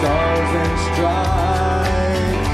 stars and stripes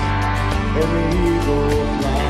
the eagle fly.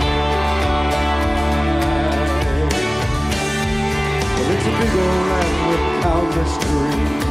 Well, it's a big old land with countless dreams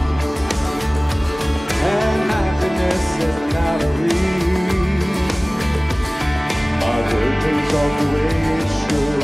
and happiness is not a. Our word pays off the way it should.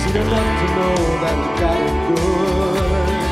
See enough to know that we got it good.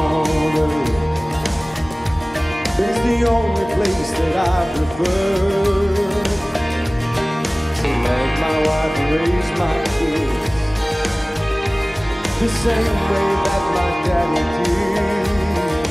on earth. It's the only place that I prefer to love my wife, raise my kids the same way that my daddy did.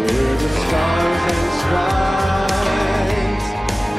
Where the stars and stripes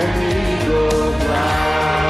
and the eagle fly.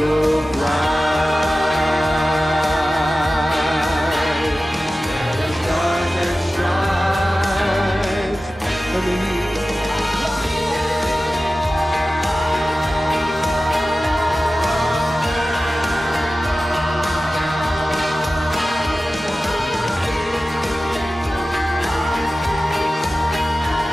And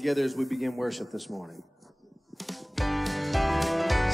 together as we begin worship this morning.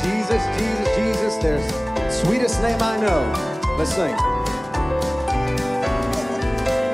Jesus, Jesus, Jesus, there's the sweetest name I know. Let's sing.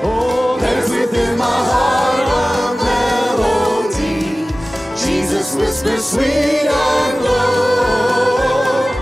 Oh, there's within my heart a melody. Jesus whispers sweet and low.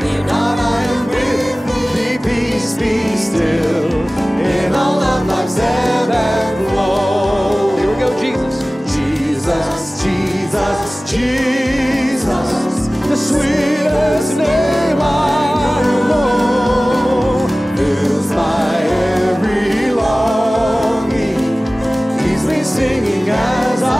Fear not, I am with thee. Peace be still. In all of life's ebb Jesus,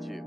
with you.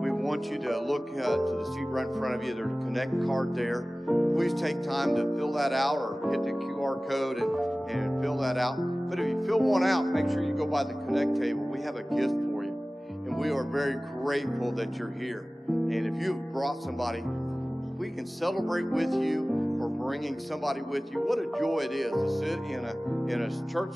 We want you to look uh, to the seat right in front of you. There's a connect card there. Please take time to fill that out or hit the QR code and, and fill that out. But if you fill one out, make sure you go by the connect table. We have a gift for you. And we are very grateful that you're here. And if you've brought somebody, we can celebrate with you for bringing somebody with you. What a joy it is to sit in a in a church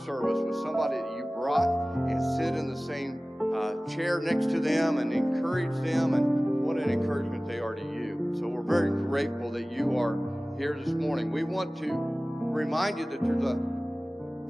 service with somebody that you brought and sit in the same uh, chair next to them and encourage them. And what an encouragement they are to you. So we're very grateful that you are here this morning. We want to remind you that there's a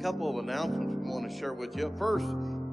couple of announcements we want to share with you. First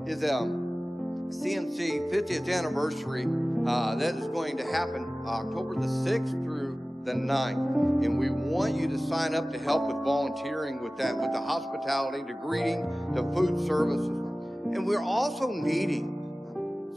is um, CNC 50th anniversary Uh, that is going to happen October the 6th through the 9th. And we want you to sign up to help with volunteering with that, with the hospitality, the greeting, the food services. And we're also needing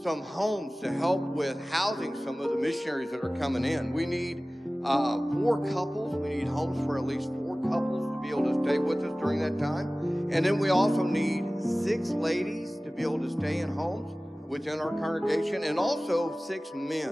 some homes to help with housing some of the missionaries that are coming in. We need uh, four couples. We need homes for at least four couples to be able to stay with us during that time. And then we also need six ladies to be able to stay in homes within our congregation and also six men.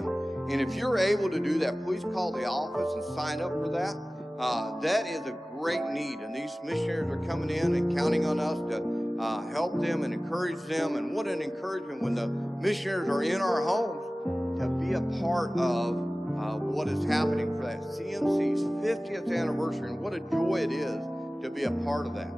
And if you're able to do that, please call the office and sign up for that. Uh, that is a great need. And these missionaries are coming in and counting on us to uh, help them and encourage them. And what an encouragement when the missionaries are in our homes to be a part of uh, what is happening for that CMC's 50th anniversary. And what a joy it is to be a part of that.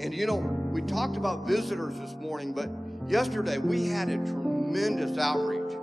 And you know, we talked about visitors this morning, but yesterday we had a tremendous outreach.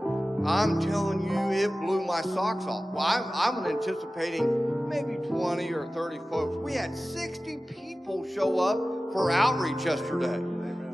I'm telling you, it blew my socks off. I'm, I'm anticipating maybe 20 or 30 folks. We had 60 people show up for outreach yesterday.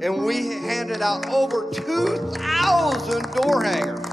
And we handed out over 2,000 door hangers.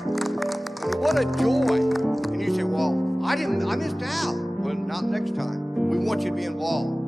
What a joy. And you say, well, I didn't, I missed out. Well, not next time. We want you to be involved.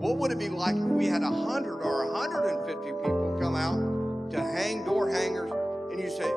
What would it be like if we had 100 or 150 people come out to hang door hangers? And you say,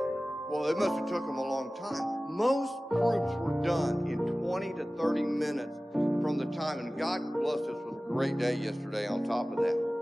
well, it must have took them a long time. Most groups were done in 20 to 30 minutes from the time. And God blessed us with a great day yesterday on top of that.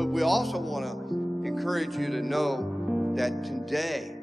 But we also want to encourage you to know that today,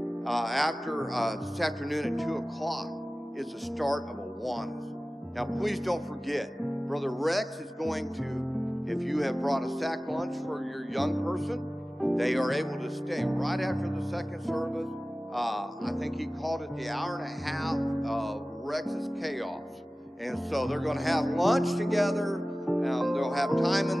uh, after uh, this afternoon at 2 o'clock, is the start of Awanas. Now, please don't forget, Brother Rex is going to, if you have brought a sack lunch for your young person, they are able to stay right after the second service. Uh, I think he called it the hour and a half of Rex's chaos. And so they're going to have lunch together. Um, they'll have time in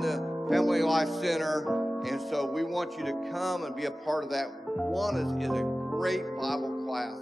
the Family Life Center. And so we want you to come and be a part of that. One is, is a great Bible class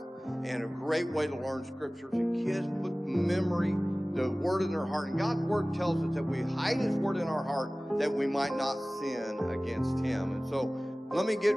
and a great way to learn scriptures. And kids put memory, the word in their heart. And God's word tells us that we hide his word in our heart that we might not sin against him. And so let me get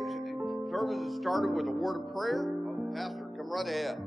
service started with a word of prayer. Oh, Pastor, come right ahead.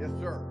Yes, sir.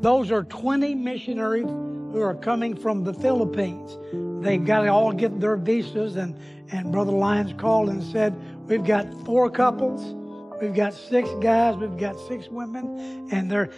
Those are 20 missionaries who are coming from the Philippines. They've got to all get their visas, and, and Brother Lyons called and said, We've got four couples, we've got six guys, we've got six women, and they're,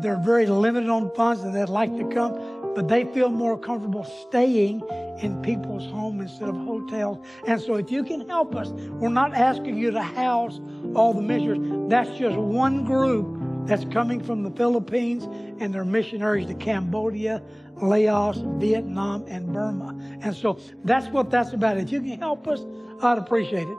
they're very limited on funds and they'd like to come, but they feel more comfortable staying in people's homes instead of hotels. And so, if you can help us, we're not asking you to house all the missionaries, that's just one group that's coming from the Philippines and they're missionaries to Cambodia, Laos, Vietnam, and Burma. And so that's what that's about. If you can help us, I'd appreciate it.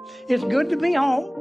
It's good to be home.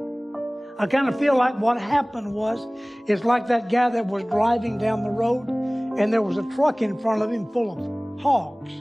I kind of feel like what happened was it's like that guy that was driving down the road and there was a truck in front of him full of hogs.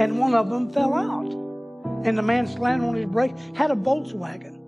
And one of them fell out. And the man slammed on his brakes, had a Volkswagen.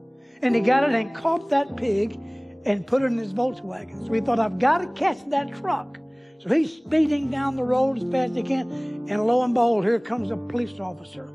And he got it and caught that pig and put it in his Volkswagen. So he thought, I've got to catch that truck. So he's speeding down the road as fast as he can. And lo and behold, here comes a police officer,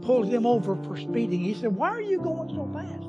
pulls him over for speeding. He said, Why are you going so fast?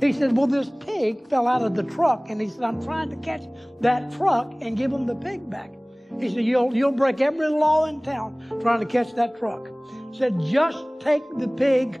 He said, Well, this pig fell out of the truck. And he said, I'm trying to catch that truck and give him the pig back. He said, You'll, you'll break every law in town trying to catch that truck. He said, Just take the pig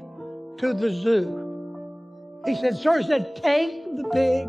to the zoo. He said, Sir, he said, Take the pig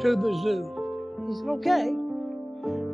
to the zoo. He said, okay.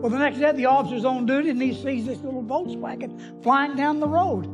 Well, the next day, the officer's on duty and he sees this little Volkswagen flying down the road.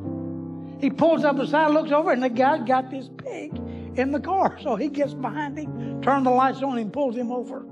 He pulls up beside, looks over, and the guy's got this pig in the car. So he gets behind him, turns the lights on and pulls him over.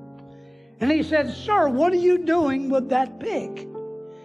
And he said, Sir, what are you doing with that pig?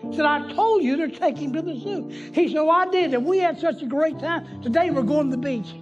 He said, I told you to take him to the zoo. He said, Well, I did, and we had such a great time. Today we're going to the beach.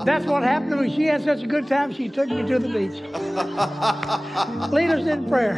That's what happened to me. She had such a good time, she took me to the beach. Lead us in prayer.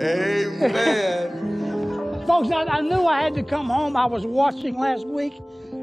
Amen. Folks, I, I knew I had to come home. I was watching last week,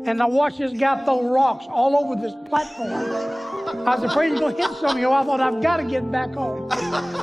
and I watched this guy throw rocks all over this platform. I was afraid he was going to hit some of you. I thought, I've got to get back home.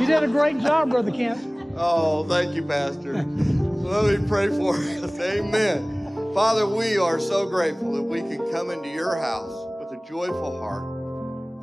You did a great job, Brother Kent. Oh, thank you, Pastor. Let me pray for us. Amen. Father, we are so grateful that we can come into your house with a joyful heart,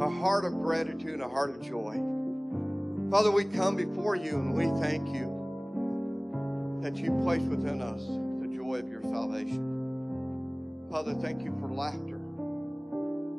a heart of gratitude, and a heart of joy. Father, we come before you and we thank you that you place within us the joy of your salvation. Father, thank you for laughter.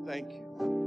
Thank you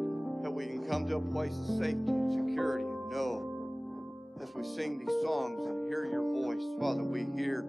that we can come to a place of safety and security and know as we sing these songs and hear your voice, Father, we hear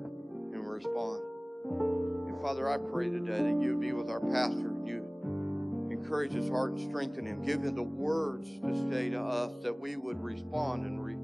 and respond. And Father, I pray today that you would be with our pastor and you encourage his heart and strengthen him. Give him the words to say to us that we would respond and re-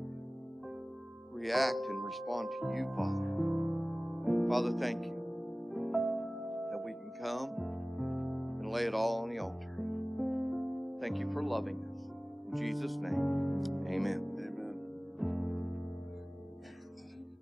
react and respond to you, Father. Father, thank you that we can come and lay it all on the altar. Thank you for loving us. In Jesus' name, amen. Amen.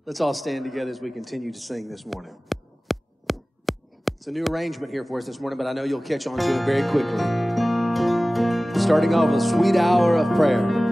Let's all stand together as we continue to sing this morning. It's a new arrangement here for us this morning, but I know you'll catch on to it very quickly. Starting off with a Sweet Hour of Prayer.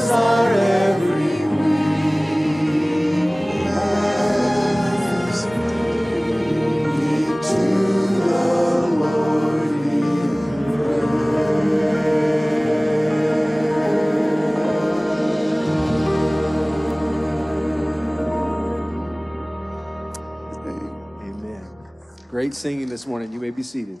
Great singing this morning. You may be seated.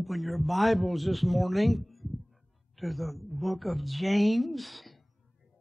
Open your Bibles this morning to the book of James,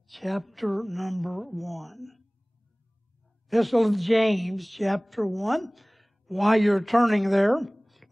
chapter number one. Epistle of James, chapter one. While you're turning there,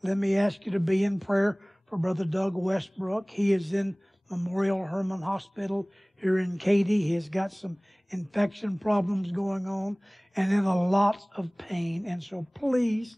let me ask you to be in prayer for Brother Doug Westbrook. He is in Memorial Hermann Hospital here in Katy. He's got some infection problems going on and in a lot of pain. And so please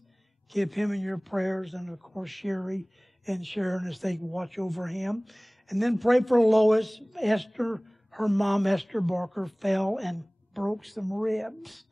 keep him in your prayers and of course Sherry and Sharon as they watch over him. And then pray for Lois. Esther, her mom, Esther Barker, fell and broke some ribs.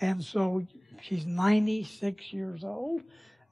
And so she's 96 years old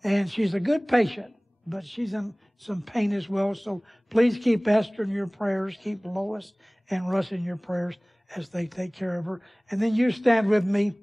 and she's a good patient, but she's in some pain as well. So please keep Esther in your prayers. Keep Lois and Russ in your prayers as they take care of her. And then you stand with me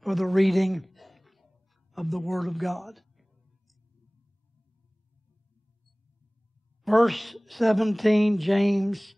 for the reading of the Word of God. Verse 17, James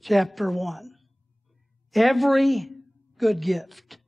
chapter 1. Every good gift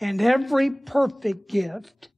and every perfect gift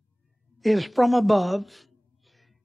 is from above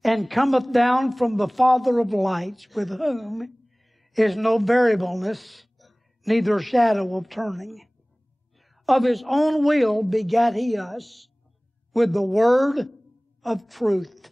and cometh down from the Father of lights, with whom is no variableness, neither shadow of turning. Of his own will begat he us with the word of truth,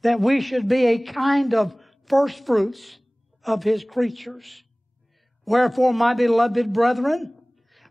that we should be a kind of first fruits of his creatures. Wherefore, my beloved brethren,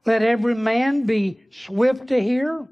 let every man be swift to hear,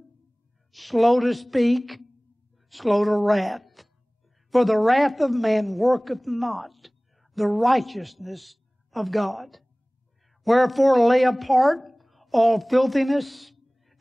slow to speak, slow to wrath. For the wrath of man worketh not the righteousness of God. Wherefore lay apart all filthiness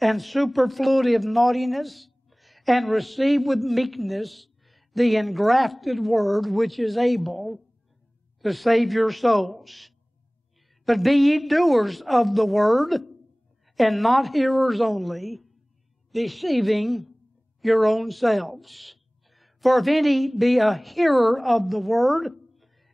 and superfluity of naughtiness, and receive with meekness the engrafted word which is able to save your souls. But be ye doers of the word, and not hearers only, deceiving your own selves. For if any be a hearer of the word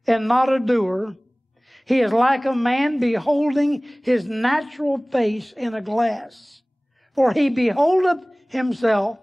and not a doer, he is like a man beholding his natural face in a glass. For he beholdeth himself,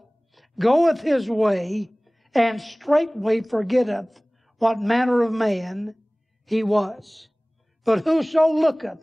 goeth his way, and straightway forgetteth what manner of man he was. But whoso looketh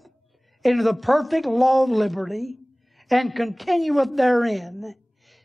into the perfect law of liberty and continueth therein,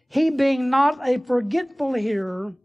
he being not a forgetful hearer,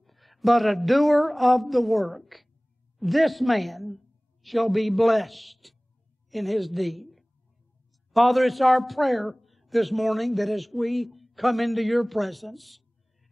but a doer of the work, this man shall be blessed in his deed. Father, it's our prayer this morning that as we come into your presence,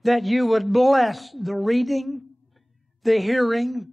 that you would bless the reading, the hearing,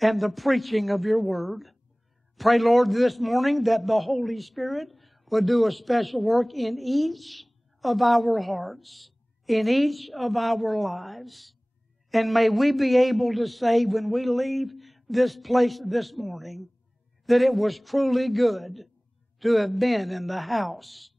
and the preaching of your word. Pray, Lord, this morning that the Holy Spirit would do a special work in each of our hearts, in each of our lives. And may we be able to say when we leave this place this morning that it was truly good to have been in the house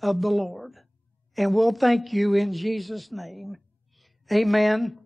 of the Lord. And we'll thank you in Jesus' name. Amen.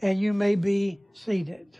And you may be seated.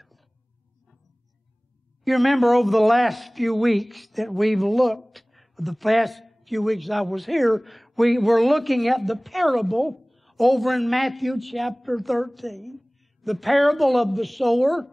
You remember over the last few weeks that we've looked, the past few weeks I was here, we were looking at the parable over in Matthew chapter 13. The parable of the sower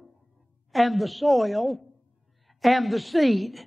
and the soil and the seed.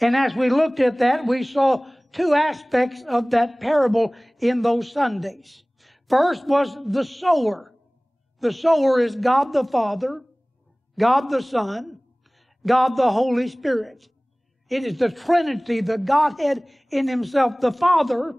And as we looked at that, we saw two aspects of that parable in those Sundays. First was the sower. The sower is God the Father, God the Son, God the Holy Spirit. It is the Trinity, the Godhead in Himself. The Father,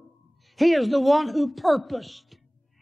He is the one who purposed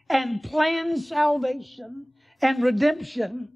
and planned salvation and redemption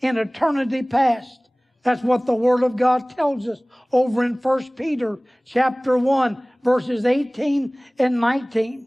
in eternity past. That's what the Word of God tells us over in 1 Peter chapter 1, verses 18 and 19.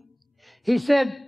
He said,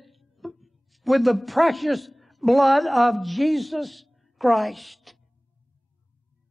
with the precious blood of Jesus Christ,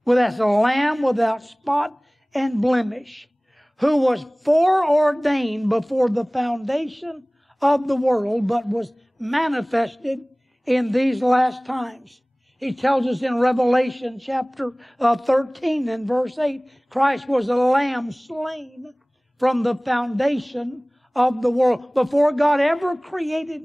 with as a lamb without spot and blemish, who was foreordained before the foundation of the world, but was manifested in these last times. He tells us in Revelation chapter uh, 13 and verse 8, Christ was a lamb slain from the foundation of the world. Before God ever created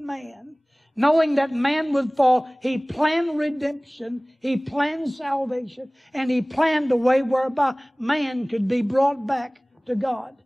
man, knowing that man would fall, he planned redemption, he planned salvation, and he planned a way whereby man could be brought back to God.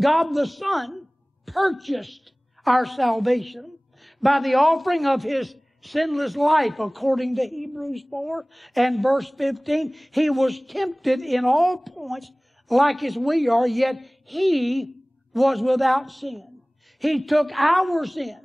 God the Son purchased our salvation by the offering of his sinless life according to Hebrews 4 and verse 15. He was tempted in all points like as we are, yet he was without sin. He took our sin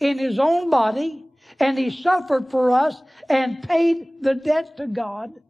in his own body and he suffered for us and paid the debt to God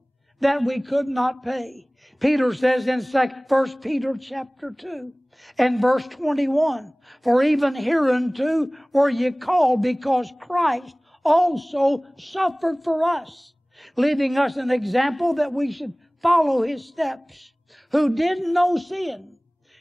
that we could not pay. Peter says in 1 Peter chapter 2 and verse 21, For even hereunto were ye called because Christ also suffered for us, leaving us an example that we should follow his steps, who did no sin,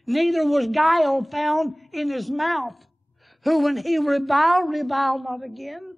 neither was guile found in his mouth, who when he reviled, reviled not again.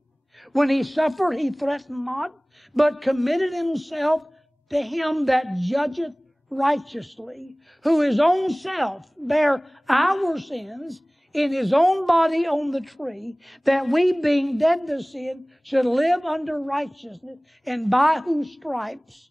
When he suffered, he threatened not, but committed himself to him that judgeth righteously, who his own self bare our sins in his own body on the tree, that we being dead to sin should live under righteousness, and by whose stripes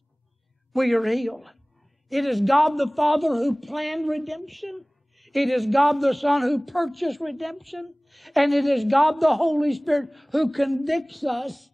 we are healed. It is God the Father who planned redemption. It is God the Son who purchased redemption. And it is God the Holy Spirit who convicts us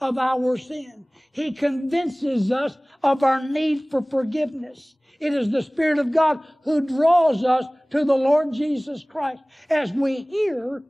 of our sin. He convinces us of our need for forgiveness. It is the Spirit of God who draws us to the Lord Jesus Christ as we hear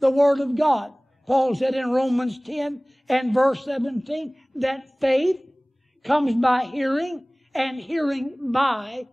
the Word of God. Paul said in Romans 10 and verse 17 that faith comes by hearing and hearing by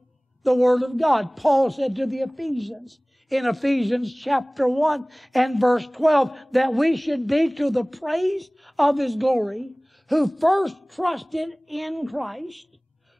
the Word of God. Paul said to the Ephesians in Ephesians chapter 1 and verse 12 that we should be to the praise of His glory who first trusted in Christ,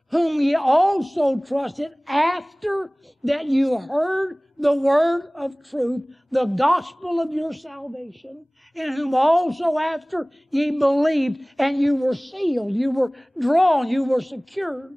whom ye also trusted after that you heard the word of truth, the gospel of your salvation, in whom also after ye believed and you were sealed, you were drawn, you were secured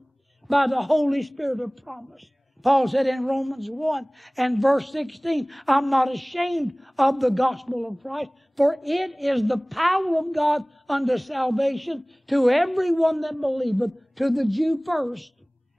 by the Holy Spirit of promise. Paul said in Romans 1 and verse 16, I'm not ashamed of the gospel of Christ, for it is the power of God unto salvation to everyone that believeth, to the Jew first,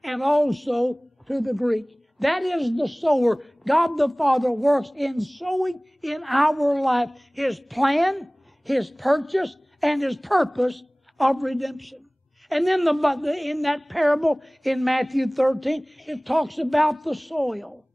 and also to the Greek. That is the sower. God the Father works in sowing in our life His plan, His purchase, and His purpose of redemption. And then the, in that parable in Matthew 13, it talks about the soil.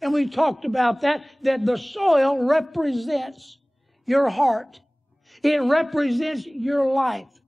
And we talked about that, that the soil represents your heart. It represents your life.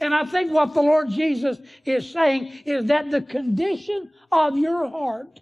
And I think what the Lord Jesus is saying is that the condition of your heart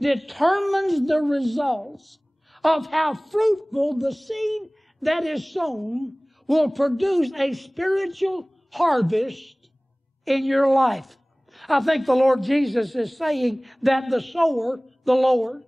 determines the results of how fruitful the seed that is sown will produce a spiritual harvest in your life. I think the Lord Jesus is saying that the sower, the Lord,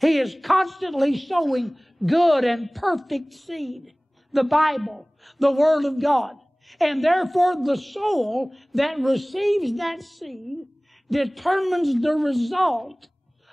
He is constantly sowing good and perfect seed, the Bible, the Word of God. And therefore, the soul that receives that seed determines the result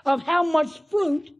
of how much fruit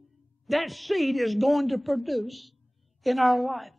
that seed is going to produce in our life.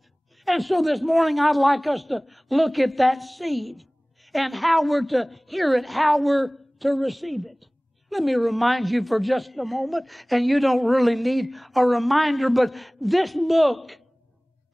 And so this morning, I'd like us to look at that seed and how we're to hear it, how we're to receive it. Let me remind you for just a moment, and you don't really need a reminder, but this book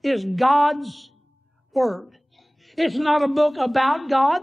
is God's Word. It's not a book about God.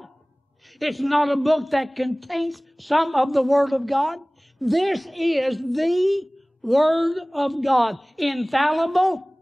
It's not a book that contains some of the Word of God. This is the Word of God. Infallible,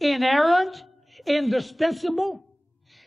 inerrant, indispensable,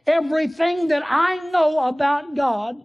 Everything that I know about God,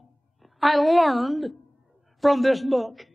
I learned from this book.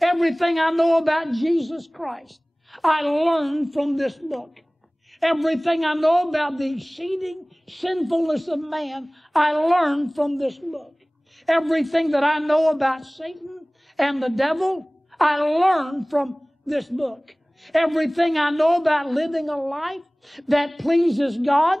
Everything I know about Jesus Christ, I learned from this book. Everything I know about the exceeding sinfulness of man, I learned from this book. Everything that I know about Satan and the devil, I learned from this book. Everything I know about living a life that pleases God,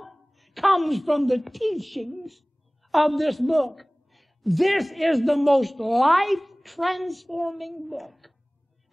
comes from the teachings of this book. This is the most life transforming book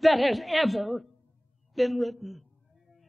that has ever been written.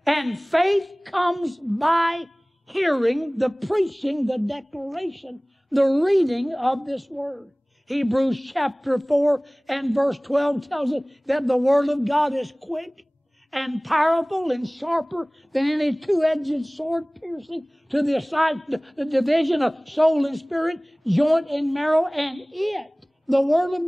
And faith comes by hearing, the preaching, the declaration, the reading of this word. Hebrews chapter 4 and verse 12 tells us that the word of God is quick and powerful and sharper than any two-edged sword piercing to the side, the division of soul and spirit, joint and marrow, and it, the Word of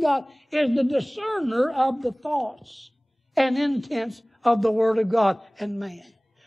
God, is the discerner of the thoughts and intents of the Word of God and man.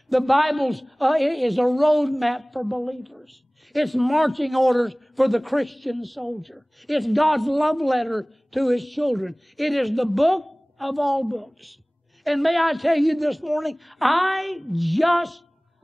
The Bible uh, is a roadmap for believers. It's marching orders for the Christian soldier. It's God's love letter to His children. It is the book of all books. And may I tell you this morning, I just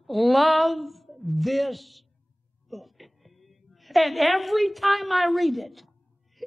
love this book. And every time I read it,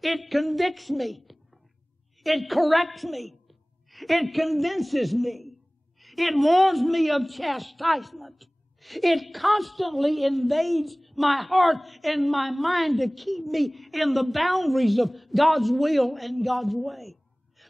it convicts me. It corrects me. It convinces me. It warns me of chastisement. It constantly invades my heart and my mind to keep me in the boundaries of God's will and God's way.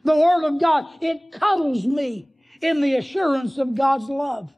The Word of God, it cuddles me in the assurance of God's love.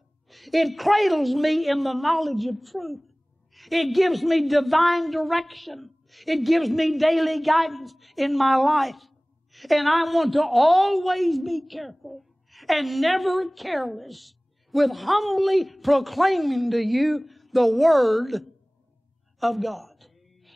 It cradles me in the knowledge of truth. It gives me divine direction. It gives me daily guidance in my life. And I want to always be careful and never careless with humbly proclaiming to you the Word of God.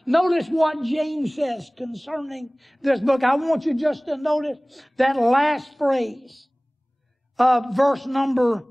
Notice what James says concerning this book. I want you just to notice that last phrase of verse number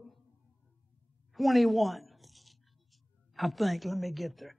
21. I think, let me get there.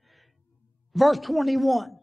Verse 21.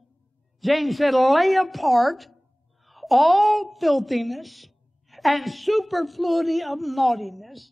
James said, lay apart all filthiness and superfluity of naughtiness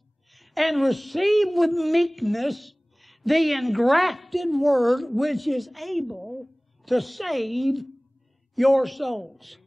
and receive with meekness the engrafted word which is able to save your souls.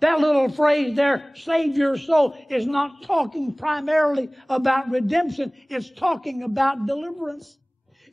That little phrase there, save your soul, is not talking primarily about redemption. It's talking about deliverance.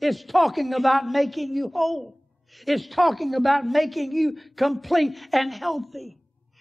It's talking about making you whole. It's talking about making you complete and healthy.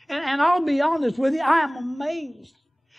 And, and I'll be honest with you, I am amazed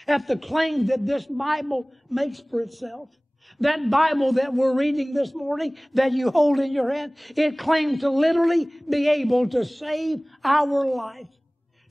at the claim that this Bible makes for itself. That Bible that we're reading this morning, that you hold in your hand, it claims to literally be able to save our life,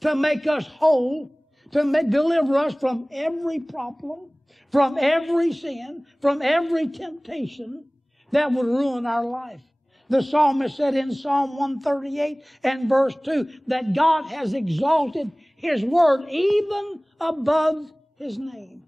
to make us whole, to make, deliver us from every problem, from every sin, from every temptation that would ruin our life. The psalmist said in Psalm 138 and verse 2 that God has exalted his word even above his name.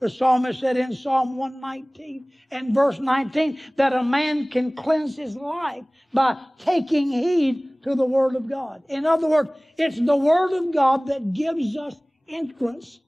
The psalmist said in Psalm 119 and verse 19 that a man can cleanse his life by taking heed to the Word of God. In other words, it's the Word of God that gives us entrance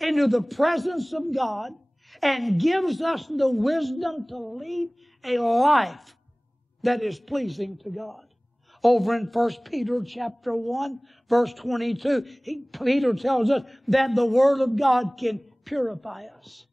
into the presence of God and gives us the wisdom to lead a life that is pleasing to God. Over in 1 Peter chapter 1, verse 22, he, Peter tells us that the Word of God can purify us.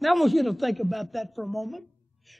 Now I want you to think about that for a moment.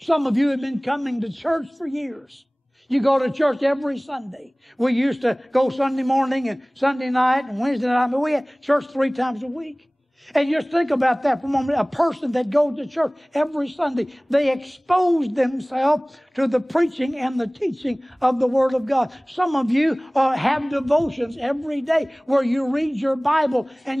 Some of you have been coming to church for years. You go to church every Sunday. We used to go Sunday morning and Sunday night and Wednesday night. I mean, we had church three times a week. And just think about that for a moment. A person that goes to church every Sunday, they expose themselves to the preaching and the teaching of the Word of God. Some of you uh, have devotions every day where you read your Bible and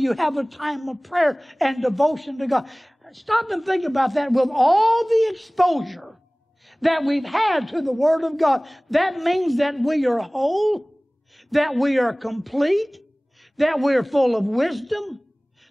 you have a time of prayer and devotion to God. Stop and think about that. With all the exposure that we've had to the Word of God, that means that we are whole, that we are complete, that we're full of wisdom,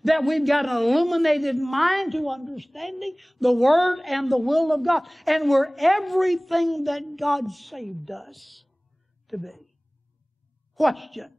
that we've got an illuminated mind to understanding the Word and the will of God. And we're everything that God saved us to be. Question.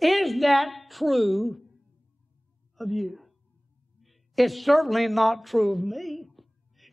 Is that true of you? It's certainly not true of me.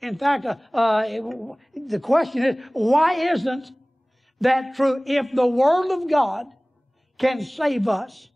In fact, uh, uh, the question is, why isn't that true? If the Word of God can save us,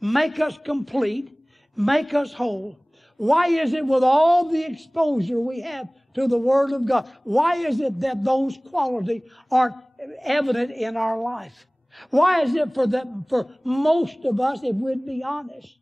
make us complete, make us whole. Why is it with all the exposure we have to the Word of God, why is it that those qualities aren't evident in our life? Why is it for the, for most of us, if we'd be honest,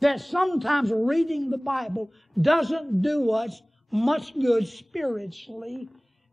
that sometimes reading the Bible doesn't do us much good spiritually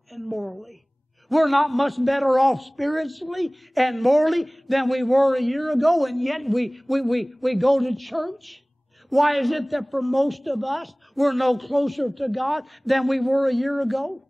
and morally? We're not much better off spiritually and morally than we were a year ago, and yet we, we, we, we go to church why is it that for most of us, we're no closer to God than we were a year ago?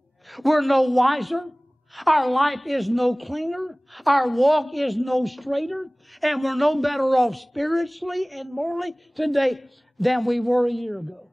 We're no wiser. Our life is no cleaner. Our walk is no straighter. And we're no better off spiritually and morally today than we were a year ago.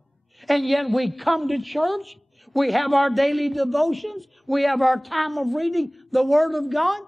And yet we come to church, we have our daily devotions, we have our time of reading the Word of God,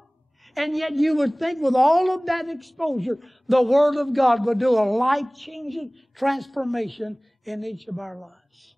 and yet you would think with all of that exposure, the Word of God would do a life-changing transformation in each of our lives.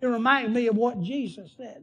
It reminds me of what Jesus said.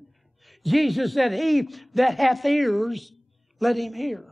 Jesus said, He that hath ears, let him hear.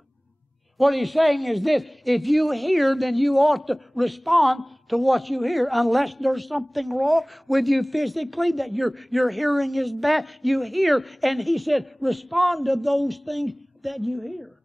What he's saying is this if you hear, then you ought to respond to what you hear, unless there's something wrong with you physically, that your, your hearing is bad. You hear, and he said, respond to those things that you hear.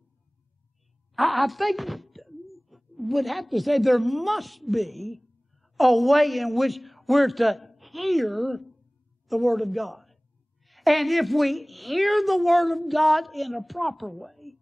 I, I think would have to say there must be a way in which we're to hear the Word of God. And if we hear the Word of God in a proper way,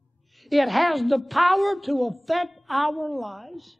it has the power to affect our lives,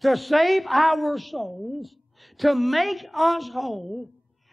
to save our souls, to make us whole,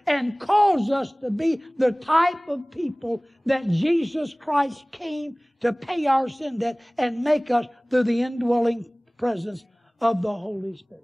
and cause us to be the type of people that Jesus Christ came to pay our sin debt and make us through the indwelling presence of the Holy Spirit.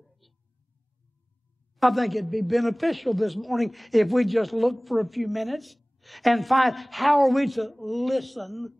I think it'd be beneficial this morning if we just look for a few minutes and find how are we to listen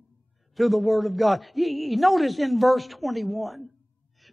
to the Word of God. Notice in verse 21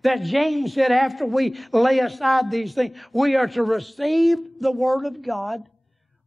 that James said after we lay aside these things, we are to receive the Word of God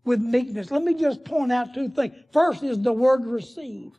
with meekness. Let me just point out two things. First is the word receive.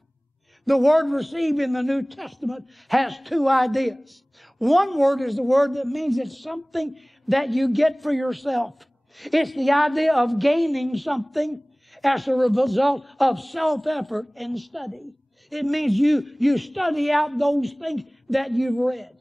The word receive in the New Testament has two ideas. One word is the word that means it's something that you get for yourself. It's the idea of gaining something as a result of self-effort and study. It means you, you study out those things that you've read.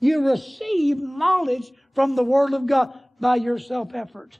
You receive knowledge from the Word of God by your self-effort.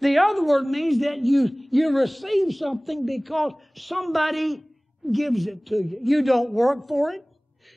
The other word means that you, you receive something because somebody gives it to you. You don't work for it.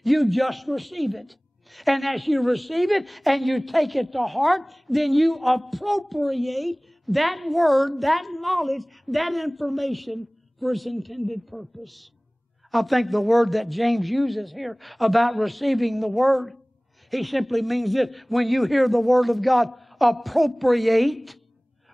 You just receive it. And as you receive it and you take it to heart, then you appropriate that word, that knowledge, that information for its intended purpose. I think the word that James uses here about receiving the word, he simply means this. When you hear the word of God, appropriate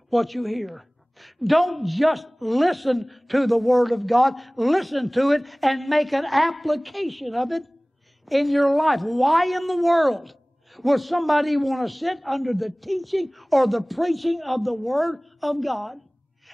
what you hear. Don't just listen to the Word of God. Listen to it and make an application of it in your life. Why in the world would somebody want to sit under the teaching or the preaching of the Word of God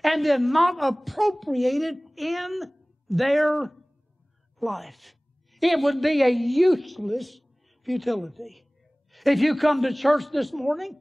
and then not appropriate it in their life? It would be a useless futility. If you come to church this morning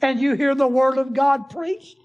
and you hear the Word of God preached,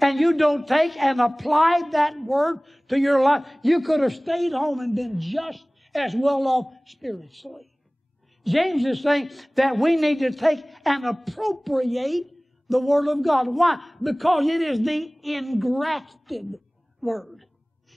and you don't take and apply that word to your life, you could have stayed home and been just as well off spiritually. James is saying that we need to take and appropriate the Word of God. Why? Because it is the engrafted Word.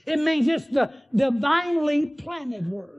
It means it's the divinely planted Word.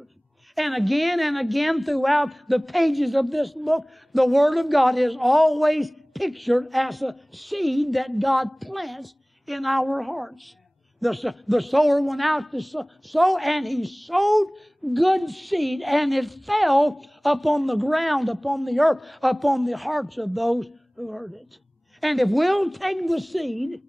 And again and again throughout the pages of this book, the Word of God is always pictured as a seed that God plants in our hearts. The, the sower went out to sow, and he sowed good seed, and it fell upon the ground, upon the earth, upon the hearts of those who heard it. And if we'll take the seed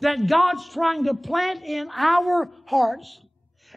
that God's trying to plant in our hearts,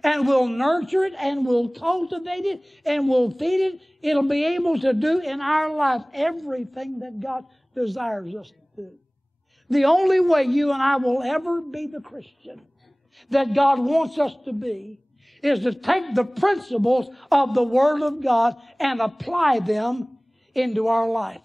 and we'll nurture it and we'll cultivate it and we'll feed it, it'll be able to do in our life everything that God desires us to do. The only way you and I will ever be the Christian that God wants us to be is to take the principles of the Word of God and apply them into our life.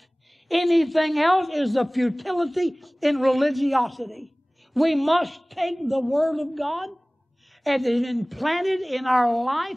Anything else is the futility in religiosity. We must take the Word of God it is implanted in our life,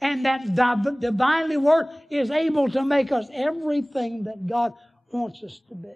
and that divinely Word is able to make us everything that God wants us to be.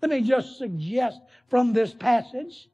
Let me just suggest from this passage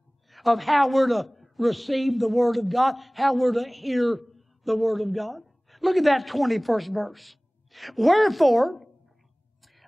of how we're to receive the Word of God, how we're to hear the Word of God. Look at that 21st verse. Wherefore,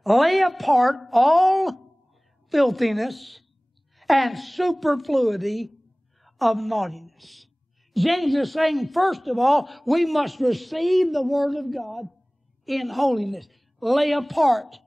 lay apart all filthiness and superfluity of naughtiness. James is saying, first of all, we must receive the Word of God in holiness. Lay apart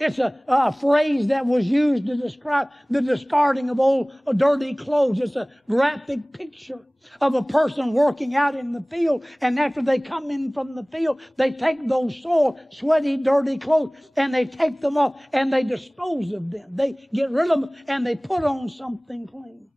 It's a, a phrase that was used to describe the discarding of old dirty clothes. It's a graphic picture of a person working out in the field. And after they come in from the field, they take those soiled, sweaty, dirty clothes and they take them off and they dispose of them. They get rid of them and they put on something clean.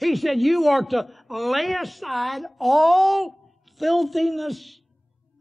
He said, you are to lay aside all filthiness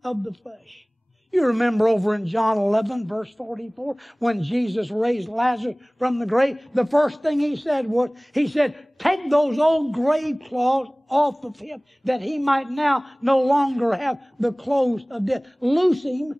of the flesh. You remember over in John 11, verse 44, when Jesus raised Lazarus from the grave, the first thing he said was, he said, take those old grave clothes off of him, that he might now no longer have the clothes of death. Loose him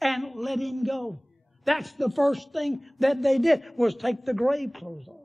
and let him go. That's the first thing that they did, was take the grave clothes off.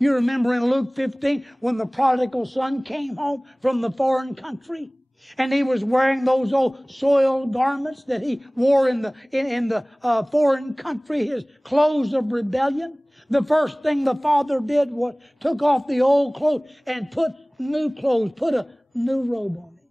You remember in Luke 15, when the prodigal son came home from the foreign country, and he was wearing those old soiled garments that he wore in the, in, in the uh, foreign country, his clothes of rebellion. The first thing the father did was took off the old clothes and put new clothes, put a new robe on him.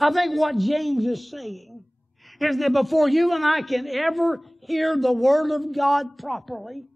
I think what James is saying is that before you and I can ever hear the word of God properly,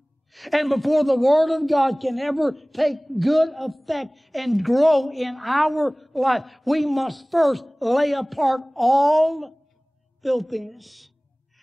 and before the Word of God can ever take good effect and grow in our life, we must first lay apart all filthiness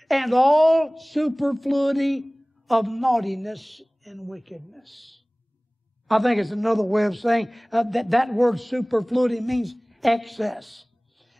and all superfluity of naughtiness and wickedness. I think it's another way of saying uh, that that word superfluity means excess.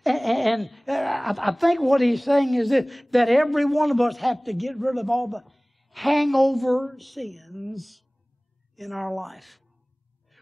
And, and uh, I think what he's saying is this, that every one of us have to get rid of all the hangover sins in our life.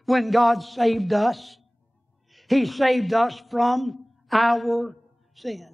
When God saved us, He saved us from our sin.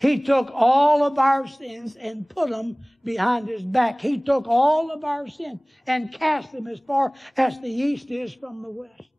He took all of our sins and put them behind His back. He took all of our sins and cast them as far as the east is from the west.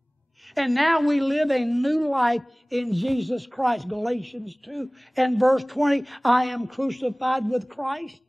And now we live a new life in Jesus Christ. Galatians 2 and verse 20, I am crucified with Christ.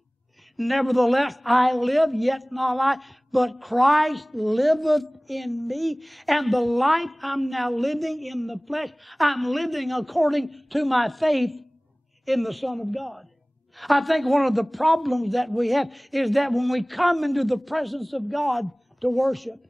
Nevertheless, I live, yet not I, but Christ liveth in me. And the life I'm now living in the flesh, I'm living according to my faith in the Son of God. I think one of the problems that we have is that when we come into the presence of God to worship,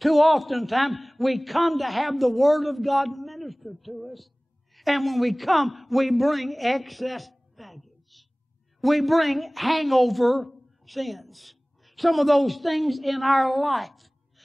too often times we come to have the Word of God ministered to us. And when we come, we bring excess we bring hangover sins. Some of those things in our life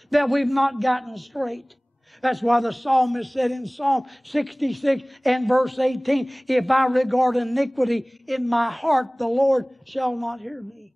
that we've not gotten straight. That's why the psalmist said in Psalm 66 and verse 18, If I regard iniquity in my heart, the Lord shall not hear me.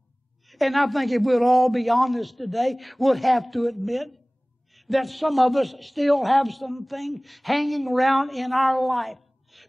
And I think if we'd all be honest today, we'd have to admit that some of us still have some things hanging around in our life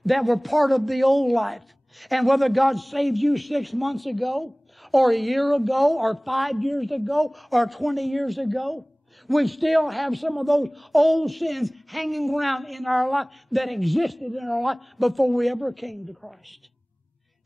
that were part of the old life and whether God saved you six months ago, or a year ago, or five years ago, or 20 years ago, we still have some of those old sins hanging around in our life that existed in our life before we ever came to Christ.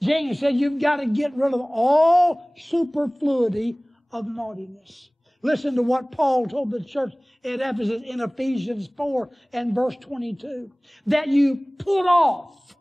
James said you've got to get rid of all superfluity of naughtiness. Listen to what Paul told the church at Ephesus in Ephesians 4 and verse 22. That you put off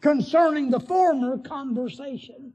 concerning the former conversation.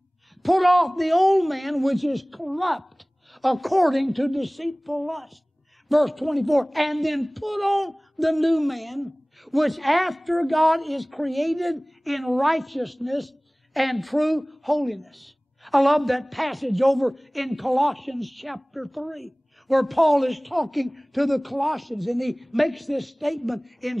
Put off the old man which is corrupt according to deceitful lust. Verse 24, and then put on the new man, which after God is created in righteousness and true holiness. I love that passage over in Colossians chapter 3, where Paul is talking to the Colossians and he makes this statement in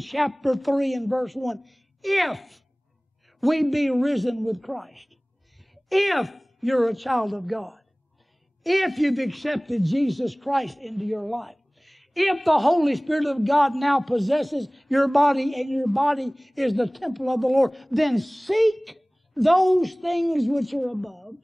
chapter 3 and verse 1. If we be risen with Christ. If you're a child of God, if you've accepted Jesus Christ into your life, if the Holy Spirit of God now possesses your body and your body is the temple of the Lord, then seek those things which are above,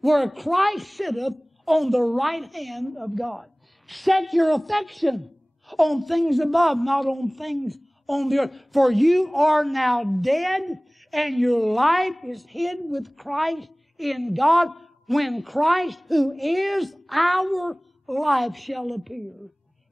where Christ sitteth on the right hand of God. Set your affection on things above, not on things on the earth. For you are now dead and your life is hid with Christ in God when Christ, who is our life, shall appear.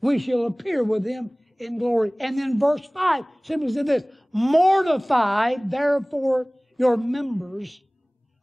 We shall appear with him in glory. And then verse 5 simply said this Mortify therefore your members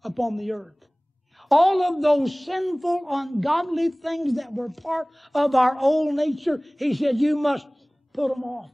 upon the earth. All of those sinful, ungodly things that were part of our old nature, he said, you must put them off.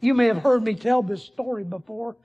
You may have heard me tell this story before,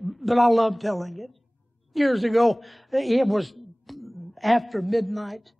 but I love telling it. Years ago, it was after midnight,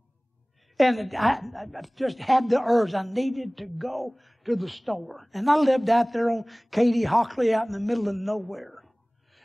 and I, I just had the urge. I needed to go to the store. And I lived out there on Katy Hockley out in the middle of nowhere.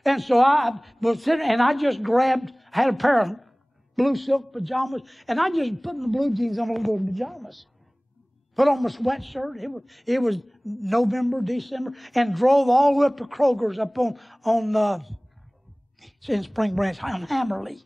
And so I was sitting, and I just grabbed, I had a pair of blue silk pajamas, and I just put the blue jeans on those little pajamas. Put on my sweatshirt. It was, it was November, December, and drove all the way up to Kroger's up on, on uh, in Spring Branch, on Hammerly.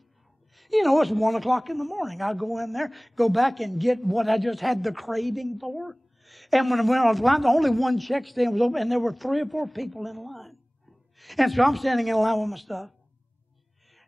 You know, it's one o'clock in the morning. I go in there, go back and get what I just had the craving for. And when, when I was line, the only one check stand was open, and there were three or four people in line. And so I'm standing in line with my stuff.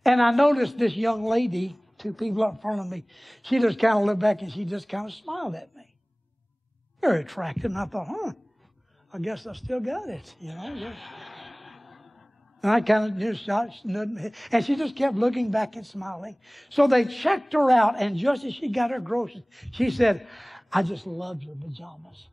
And I noticed this young lady, two people up in front of me, she just kind of looked back and she just kind of smiled at me. Very attractive. And I thought, huh, I guess I still got it, you know. And I kind of just shot, and she just kept looking back and smiling. So they checked her out, and just as she got her groceries, she said, I just love your pajamas.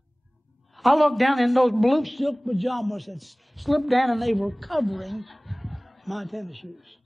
I looked down in those blue silk pajamas that slipped down and they were covering my tennis shoes.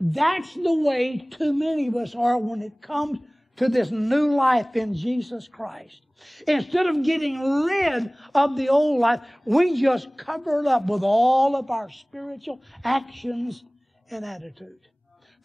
That's the way too many of us are when it comes to this new life in Jesus Christ. Instead of getting rid of the old life, we just cover it up with all of our spiritual actions and attitude.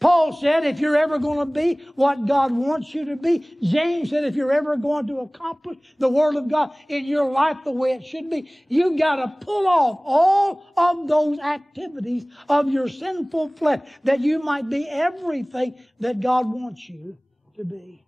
Paul said, if you're ever going to be what God wants you to be, James said, if you're ever going to accomplish the Word of God in your life the way it should be, you got to pull off all of those activities of your sinful flesh that you might be everything that God wants you to be.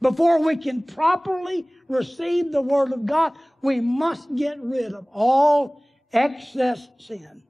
Before we can properly receive the Word of God, we must get rid of all excess sin.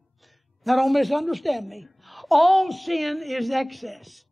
Now don't misunderstand me. All sin is excess.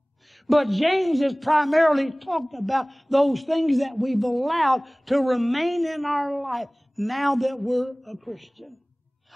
But James is primarily talking about those things that we've allowed to remain in our life now that we're a Christian.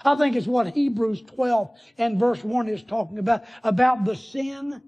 I think it's what Hebrews 12 and verse 1 is talking about, about the sin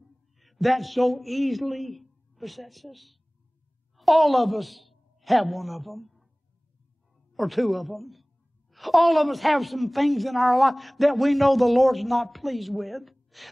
that so easily us. All of us have one of them, or two of them. All of us have some things in our life that we know the Lord's not pleased with.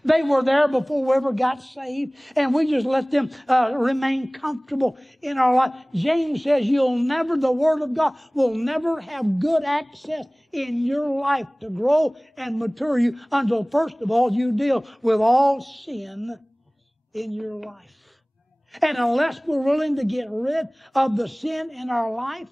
They were there before we ever got saved, and we just let them uh, remain comfortable in our life. James says you'll never, the Word of God will never have good access in your life to grow and mature you until, first of all, you deal with all sin in your life. And unless we're willing to get rid of the sin in our life,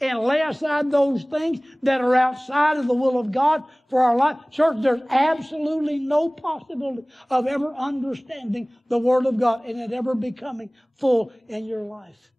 and lay aside those things that are outside of the will of God for our life. Church, there's absolutely no possibility of ever understanding the Word of God and it ever becoming full in your life.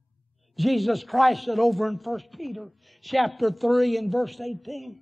Jesus Christ said over in 1 Peter chapter 3 and verse 18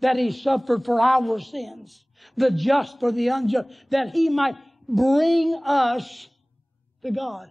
that he suffered for our sins, the just for the unjust, that he might bring us to God.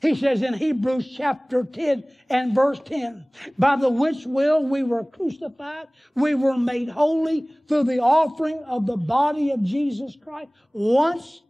He says in Hebrews chapter 10 and verse 10, by the which will we were crucified, we were made holy through the offering of the body of Jesus Christ once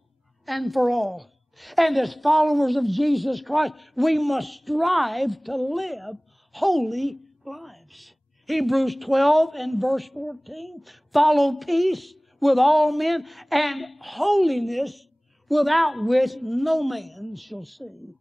and for all. And as followers of Jesus Christ, we must strive to live holy lives. Hebrews 12 and verse 14, follow peace with all men and holiness without which no man shall see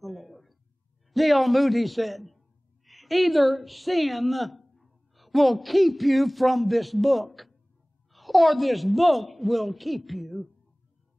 the Lord. D.L. Moody said, either sin will keep you from this book, or this book will keep you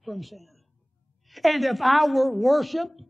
from sin. And if our worship,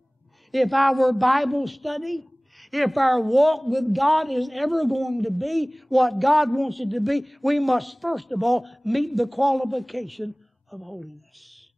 if our Bible study, if our walk with God is ever going to be what God wants it to be, we must first of all meet the qualification of holiness.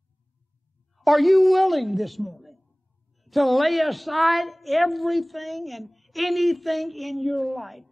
Are you willing this morning to lay aside everything and anything in your life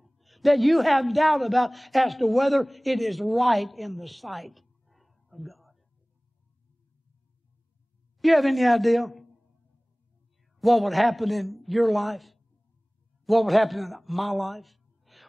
that you have doubt about as to whether it is right in the sight of God. You have any idea what would happen in your life? What would happen in my life?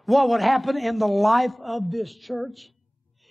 What would happen in the life of this church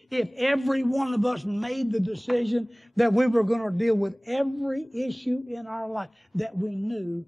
if every one of us made the decision that we were going to deal with every issue in our life that we knew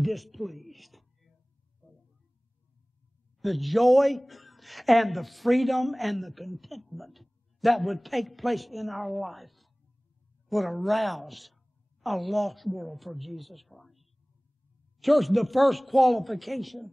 displeased. The joy and the freedom and the contentment that would take place in our life would arouse a lost world for Jesus Christ. Church, the first qualification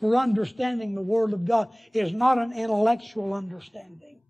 for understanding the Word of God is not an intellectual understanding,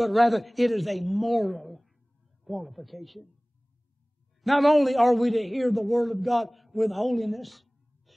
but rather it is a moral qualification. Not only are we to hear the Word of God with holiness,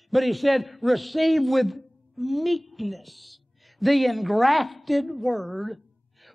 but he said, receive with meekness the engrafted Word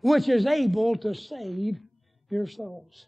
which is able to save your souls.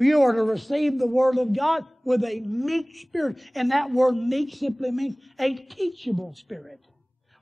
You are to receive the Word of God with a meek spirit. And that word meek simply means a teachable spirit.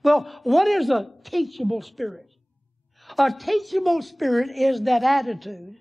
Well, what is a teachable spirit? A teachable spirit is that attitude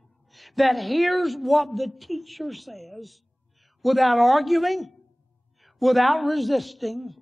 that hears what the teacher says without arguing, without resisting,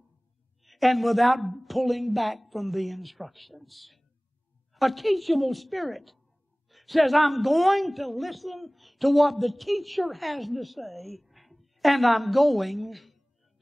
and without pulling back from the instructions. A teachable spirit says, I'm going to listen to what the teacher has to say, and I'm going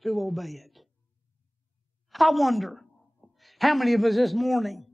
to obey it. I wonder how many of us this morning,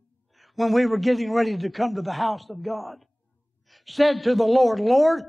when we were getting ready to come to the house of God, said to the Lord, Lord,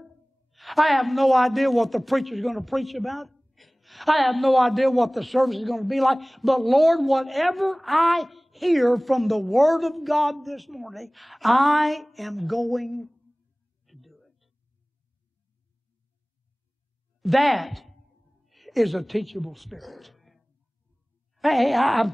I have no idea what the preacher's going to preach about. I have no idea what the service is going to be like. But Lord, whatever I hear from the Word of God this morning, I am going to do it. That is a teachable spirit. Hey, I've,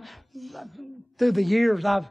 through the years, I've,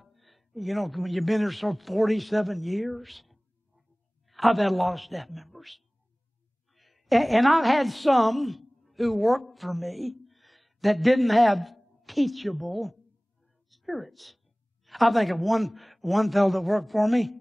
you know, when you've been here for 47 years, I've had a lot of staff members. And, and I've had some who worked for me that didn't have teachable spirits. I think of one one fellow that worked for me.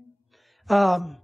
Um,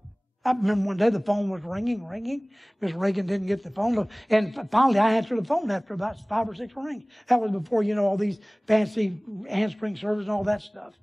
I remember one day the phone was ringing, ringing. Miss Reagan didn't get the phone, and finally I answered the phone after about five or six rings. That was before you know all these fancy answering service and all that stuff.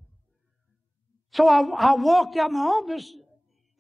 So I, I walked out my office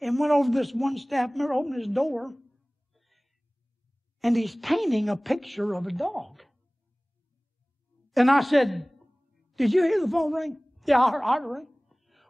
and went over this one staff member, opened his door, and he's painting a picture of a dog. And I said, Did you hear the phone ring? Yeah, I heard, I heard ring.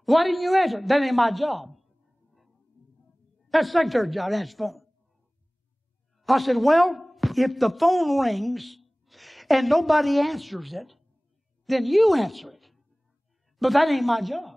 Why didn't you answer? That ain't my job. That's secretary's job, the phone. I said, Well, if the phone rings and nobody answers it, then you answer it. But that ain't my job.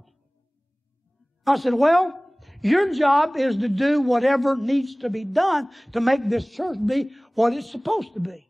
I said, Well, your job is to do whatever needs to be done to make this church be what it's supposed to be.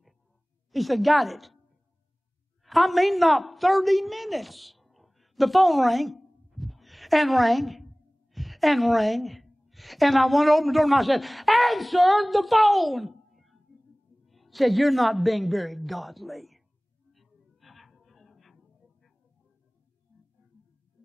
He said, Got it. I mean, not 30 minutes. The phone rang and rang and rang. And I went over the door and I said, Answer the phone. He said, You're not being very godly.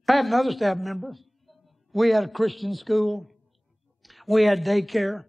I had another staff member. We had a Christian school. We had daycare.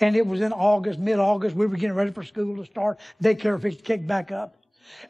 And it was in August, mid August. We were getting ready for school to start. Daycare fixed to kick back up.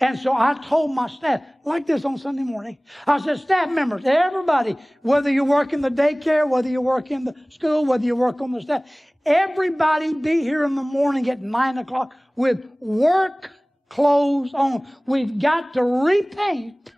And so I told my staff, like this on Sunday morning, I said, staff members, everybody, whether you work in the daycare, whether you work in the school, whether you work on the staff, everybody be here in the morning at nine o'clock with work clothes on. We've got to repaint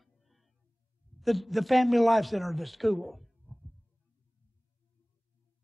the, the Family Life Center, the school.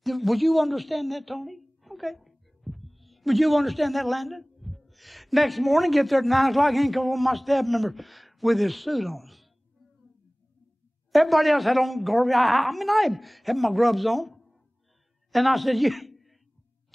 Would you understand that, Tony? Okay. Would you understand that, Landon? Next morning, get there at 9 o'clock, he come on my staff member with his suit on. Everybody else had on garbage. I, I mean, I had my grubs on. And I said, you,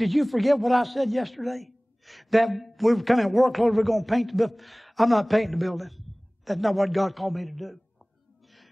Did you forget what I said yesterday? That we were coming work clothes, we're going to paint the building. I'm not painting the building. That's not what God called me to do.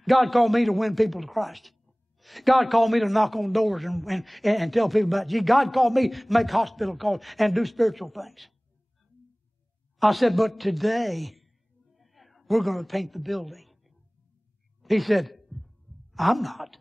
God called me to win people to Christ. God called me to knock on doors and, and, and tell people about Jesus. God called me to make hospital calls and do spiritual things. I said, but today we're going to paint the building. He said, I'm not.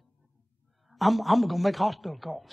I'm, I'm going to make hospital calls.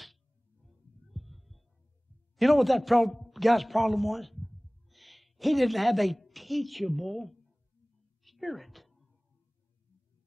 You know what that pro- guy's problem was? He didn't have a teachable spirit.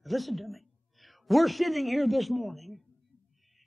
Listen to me. We're sitting here this morning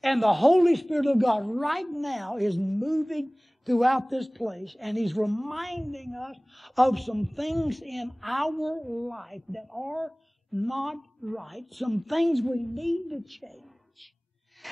And the Holy Spirit of God right now is moving throughout this place and He's reminding us of some things in our life that are not right, some things we need to change.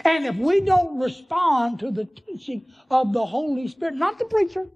And if we don't respond to the teaching of the Holy Spirit, not the preacher,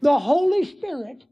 the Holy Spirit,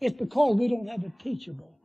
it's because we don't have a teachable.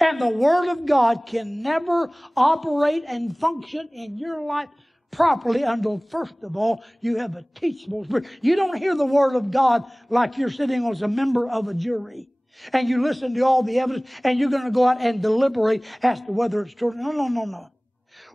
And the Word of God can never operate and function in your life properly until, first of all, you have a teachable spirit. You don't hear the Word of God like you're sitting as a member of a jury. And you listen to all the evidence and you're going to go out and deliberate as to whether it's true. No, no, no, no.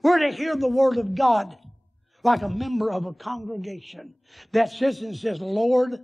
We're to hear the Word of God like a member of a congregation that sits and says, Lord,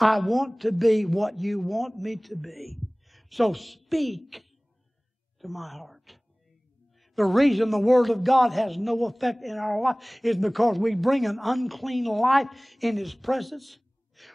I want to be what you want me to be. So speak to my heart. The reason the Word of God has no effect in our life is because we bring an unclean life in His presence.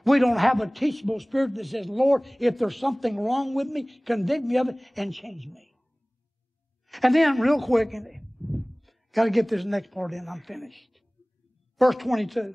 We don't have a teachable spirit that says, Lord, if there's something wrong with me, convict me of it and change me. And then, real quick, Got to get this next part in. I'm finished. Verse 22.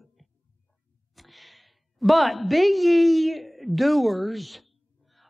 But be ye doers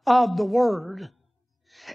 of the word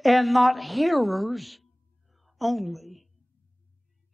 and not hearers only,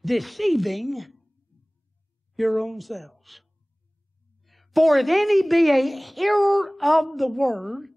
deceiving your own selves. For if any be a hearer of the word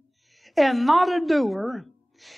and not a doer,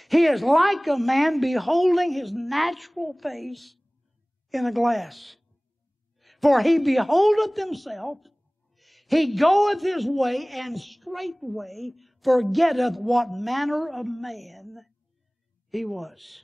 he is like a man beholding his natural face in a glass. For he beholdeth himself, he goeth his way, and straightway forgetteth what manner of man he was.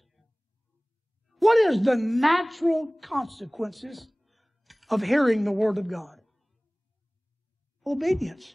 What is the natural consequences of hearing the word of God? Obedience.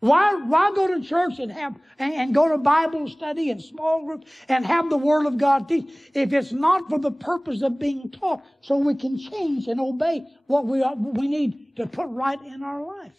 Why, why go to church and have and, go to Bible study and small groups and have the Word of God teach if it's not for the purpose of being taught so we can change and obey what we, are, we need to put right in our life?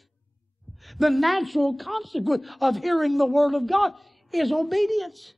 The natural consequence of hearing the Word of God is obedience.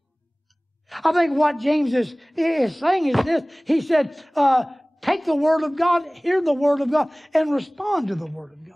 I think what James is, is saying is this. He said, uh, take the Word of God, hear the Word of God, and respond to the Word of God.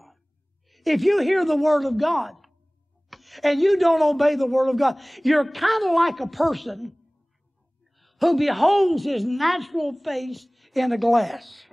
If you hear the Word of God, and you don't obey the Word of God, you're kind of like a person who beholds his natural face in a glass.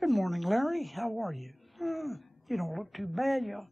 Good morning, Larry. How are you? Hmm, you don't look too bad, y'all.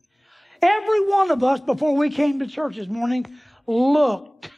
Every one of us, before we came to church this morning, looked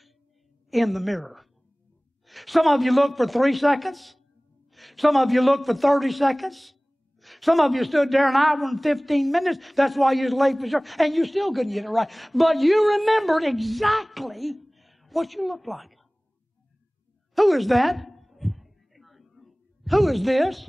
in the mirror. Some of you looked for three seconds. Some of you looked for 30 seconds. Some of you stood there an hour and 15 minutes. That's why you was late for church. And you still couldn't get it right. But you remembered exactly what you looked like. Who is that? Who is this?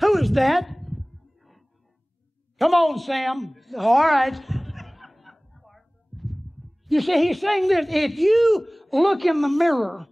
Who is that? Come on, Sam. All right. You see, he's saying this. If you look in the mirror,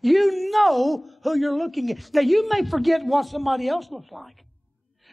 you know who you're looking at. Now, you may forget what somebody else looks like.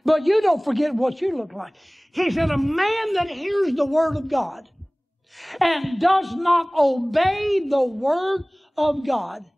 But you don't forget what you look like. He said, A man that hears the word of God and does not obey the word of God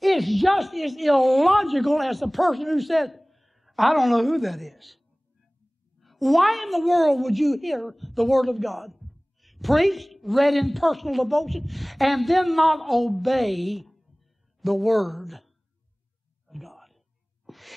is just as illogical as the person who said, I don't know who that is. Why in the world would you hear the word of God? Preached, read in personal devotion, and then not obey the word of God.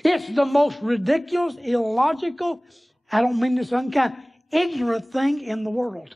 it's the most ridiculous, illogical, I don't mean this unkind, ignorant thing in the world.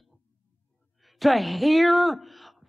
To hear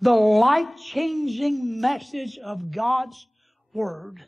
the life changing message of God's Word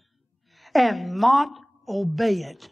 and not obey it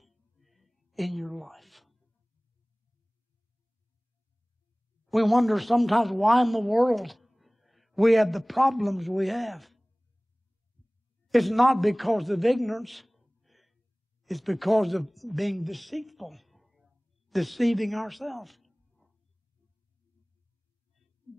in your life. We wonder sometimes why in the world we have the problems we have. It's not because of ignorance. It's because of being deceitful, deceiving ourselves.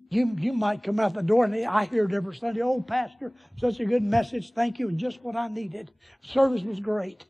You, you might come out the door and I hear it every Sunday. Oh, Pastor, such a good message. Thank you. Just what I needed. Service was great.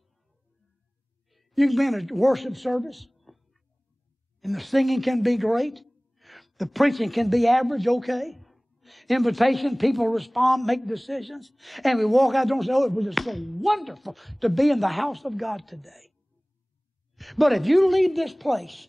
You can be in a worship service and the singing can be great. The preaching can be average, okay. invitation, people respond, make decisions, and we walk out and say, oh, it was just so wonderful to be in the house of God today. But if you leave this place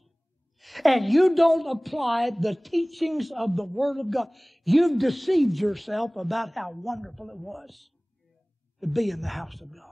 and you don't apply the teachings of the Word of God, you've deceived yourself about how wonderful it was to be in the house of God.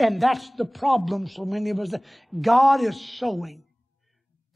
And that's the problem so many of us. God is sowing.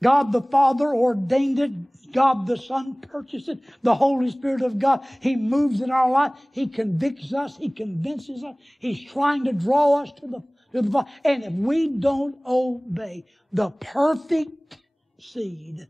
God the Father ordained it. God the Son purchased it. The Holy Spirit of God, He moves in our life. He convicts us. He convinces us. He's trying to draw us to the, to the Father. And if we don't obey the perfect seed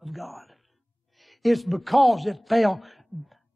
of God, it's because it fell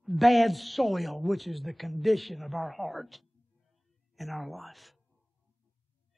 bad soil, which is the condition of our heart and our life.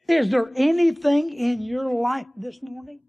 Is there anything in your life this morning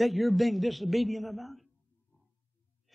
that you're being disobedient about?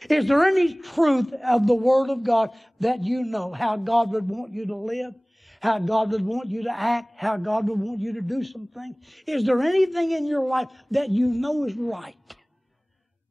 Is there any truth of the Word of God that you know how God would want you to live, how God would want you to act, how God would want you to do some things? Is there anything in your life that you know is right,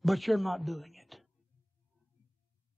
but you're not doing it?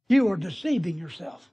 You are deceiving yourself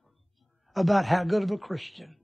about how good of a Christian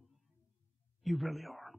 you really are. I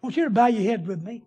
want you to bow your head with me.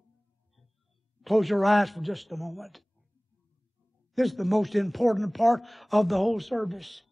Close your eyes for just a moment. This is the most important part of the whole service.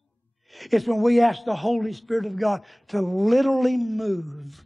It's when we ask the Holy Spirit of God to literally move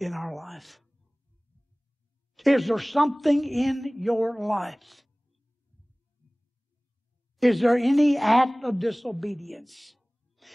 in our life. Is there something in your life? Is there any act of disobedience?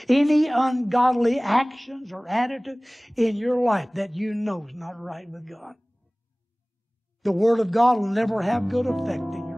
Any ungodly actions or attitude in your life that you know is not right with God. The Word of God will never have good effect in your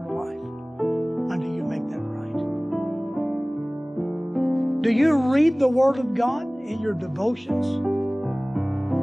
Do you read the Word of God in your devotions?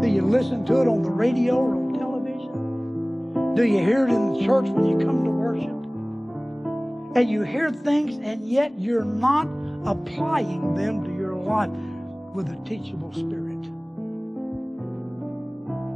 Do you listen to it on the radio or on television? Do you hear it in the church when you come to worship? And you hear things and yet you're not applying them to your life with a teachable spirit?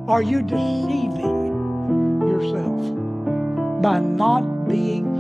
Are you deceiving yourself by not being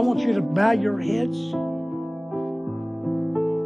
I want you to bow your heads.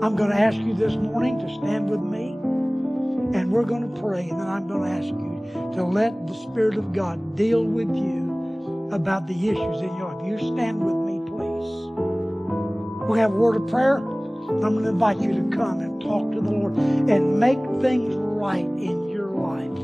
I'm going to ask you this morning to stand with me, and we're going to pray, and then I'm going to ask you to let the Spirit of God deal with you about the issues in your life. You stand with me, please. We have a word of prayer. I'm going to invite you to come and talk to the Lord and make things right in your life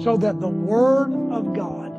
so that the Word of God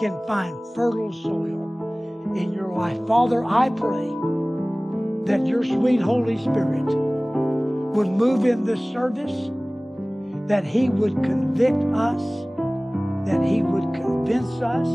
can find fertile soil in your life. Father, I pray that your sweet Holy Spirit would move in this service, that He would convict us, that He would convince us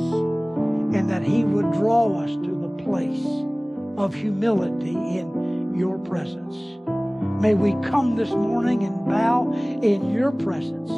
and that He would draw us to the place of humility in your presence. May we come this morning and bow in your presence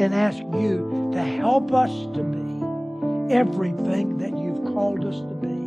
and ask you to help us to be everything that called us to be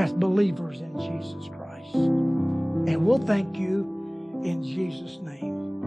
as believers in Jesus Christ. And we'll thank you in Jesus' name.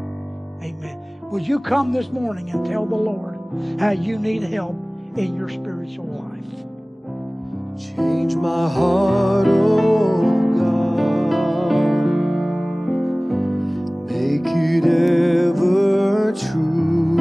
Amen. Would you come this morning and tell the Lord how you need help in your spiritual life? Change my heart, oh God. Make it ever true.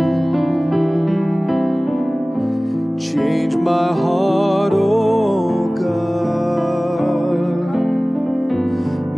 Change my heart,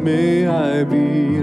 May I be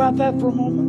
about that for a moment?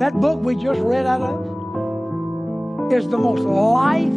That book we just read out of is the most life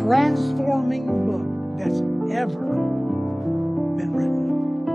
transforming book that's ever been written.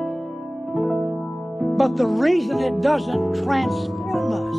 But the reason it doesn't transform us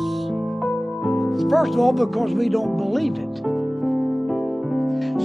is, first of all, because we don't believe it.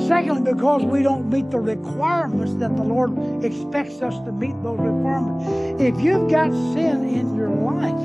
Secondly, because we don't meet the requirements that the Lord expects us to meet those requirements. If you've got sin in your life,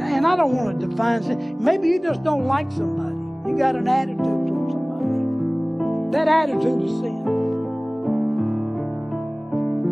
and I don't want to define sin, maybe you just don't like somebody. You got an attitude towards somebody. That attitude is sin.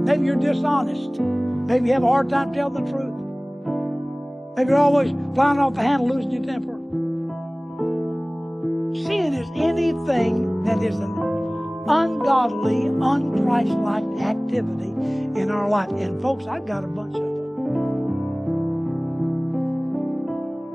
Maybe you're dishonest. Maybe you have a hard time telling the truth. Maybe you're always flying off the handle, losing your temper. Sin is anything that is an ungodly, unchristlike activity in our life. And folks, I've got a bunch of them.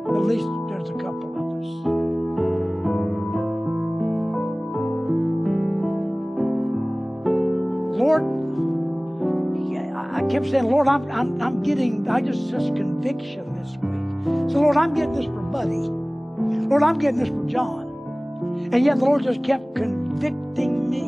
At least there's a couple of us. Lord, I kept saying, Lord, I'm, I'm, I'm getting, I just, just conviction this week. So, Lord, I'm getting this for Buddy. Lord, I'm getting this for John. And yet the Lord just kept convicting me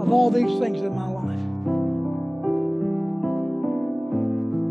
of all these things in my life.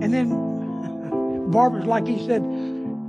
And then Barbara's like he said,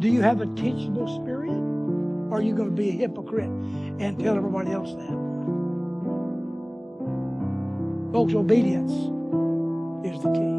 Do you have a teachable spirit? Or are you going to be a hypocrite and tell everybody else that? Folks, obedience is the key.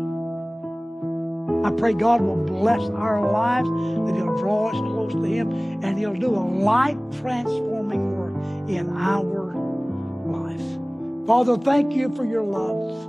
I pray God will bless our lives, that He'll draw us close to Him, and He'll do a life transforming work in our life. Father, thank you for your love,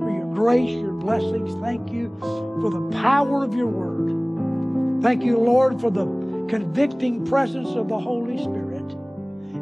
for your grace, your blessings. Thank you for the power of your word. Thank you, Lord, for the convicting presence of the Holy Spirit.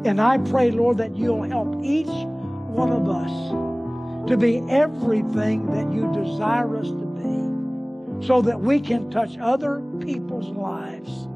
And I pray, Lord, that you'll help each one of us to be everything that you desire us to be so that we can touch other people's lives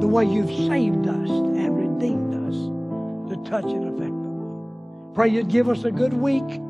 the way you've saved us and redeemed to touch and affect them. Pray you'd give us a good week.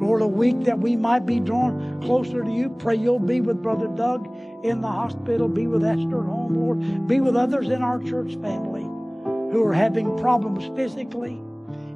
Lord, a week that we might be drawn closer to you. Pray you'll be with Brother Doug in the hospital, be with Esther at home, Lord. Be with others in our church family who are having problems physically,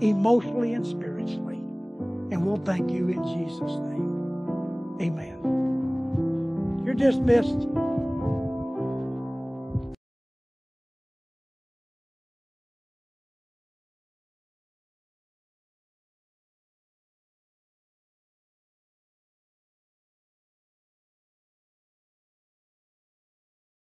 emotionally, and spiritually. And we'll thank you in Jesus' name. Amen. You're dismissed.